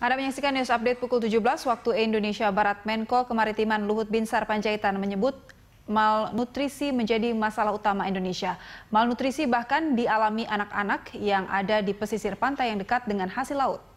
Anda menyaksikan news update pukul 17 waktu Indonesia Barat. Menko Kemaritiman Luhut Binsar Panjaitan menyebut malnutrisi menjadi masalah utama Indonesia. Malnutrisi bahkan dialami anak-anak yang ada di pesisir pantai yang dekat dengan hasil laut.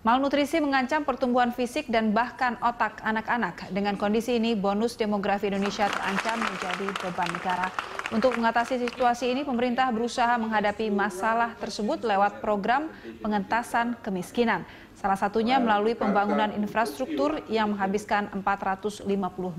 Malnutrisi mengancam pertumbuhan fisik dan bahkan otak anak-anak. Dengan kondisi ini, bonus demografi Indonesia terancam menjadi beban negara. Untuk mengatasi situasi ini, pemerintah berusaha menghadapi masalah tersebut lewat program pengentasan kemiskinan. Salah satunya melalui pembangunan infrastruktur yang menghabiskan 450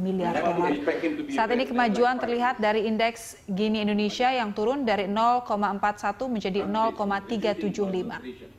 miliar dolar. Saat ini kemajuan terlihat dari indeks Gini Indonesia yang turun dari 0,41 menjadi 0,375.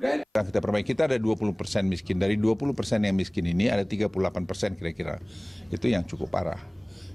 Then... Kita perbaiki, kita ada 20 persen miskin. Dari 20 persen yang miskin ini ada 38 persen kira-kira. Itu yang cukup parah.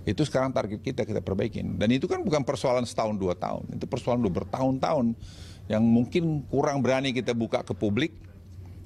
Itu sekarang target kita, kita perbaikin. Dan itu kan bukan persoalan setahun dua tahun. Itu persoalan dua bertahun-tahun. Yang mungkin kurang berani kita buka ke publik.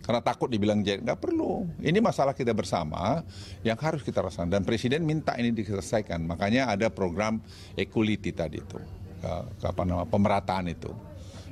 Karena takut dibilang jahit. Nggak perlu. Ini masalah kita bersama yang harus kita rasakan. Dan Presiden minta ini diselesaikan. Makanya ada program equality tadi itu ke, apa nama pemerataan itu.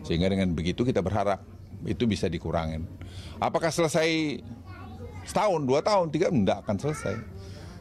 Sehingga dengan begitu kita berharap itu bisa dikurangin. Apakah selesai setahun, dua tahun, tiga enggak akan selesai.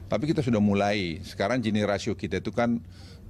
Tapi kita sudah mulai. Sekarang Gini rasio kita itu kan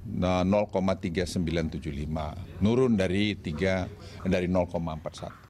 0,3975, nurun dari 3 dari 0,41.